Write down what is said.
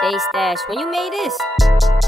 J Stash, when you made this?